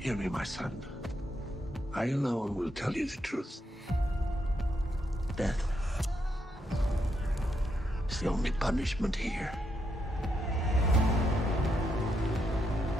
Hear me, my son. I alone will tell you the truth. Death is the only punishment here.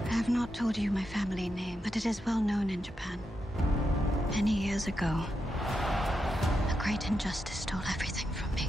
I have not told you my family name, but it is well known in Japan. Many years ago, a great injustice stole everything from me.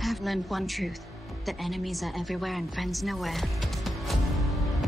I have learned one truth that enemies are everywhere and friends nowhere.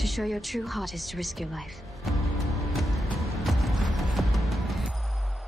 To show your true heart is to risk your life.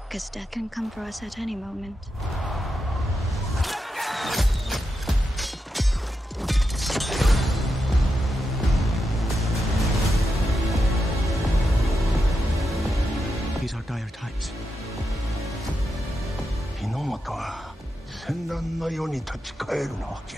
Because death can come for us at any moment. These are dire times. 日の本は戦乱の世に立ち返るなわけ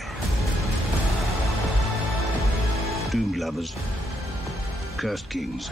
Doomed lovers. Cursed kings.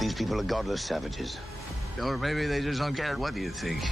These people are godless savages. Or maybe they just don't care what you think.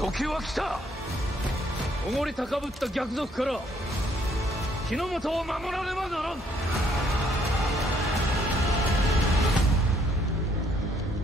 時は来たおごり高ぶった逆賊から日の本を守らねばならん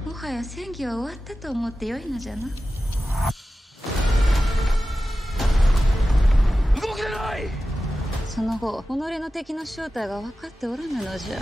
もはや戦議は終わったと思ってよいのじゃな その方己の敵の正体が分かっておらぬのじゃ。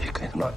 You cannot